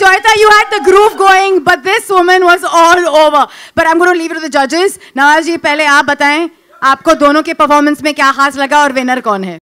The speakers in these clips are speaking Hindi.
Joyita, you had the groove going, but this woman was all over. But I'm going to leave it to the judges. Nawaz ji, pehle aap बताएँ aapko dono ke performance mein kya khas laga aur winner कौन hai?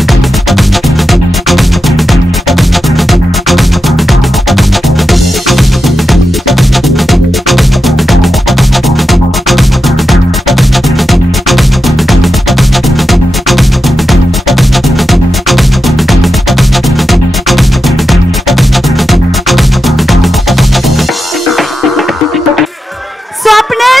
स्वप्ने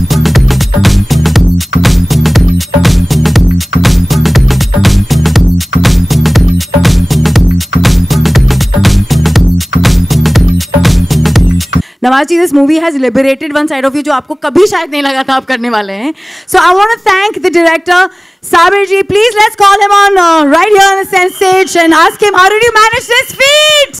Nawaz ji this movie has liberated one side of you जो आपको कभी शायद नहीं लगा था आप करने वाले हैं। So I want thank the director Sabir ji please let's call him on right here on the stage and ask him how did you manage this feat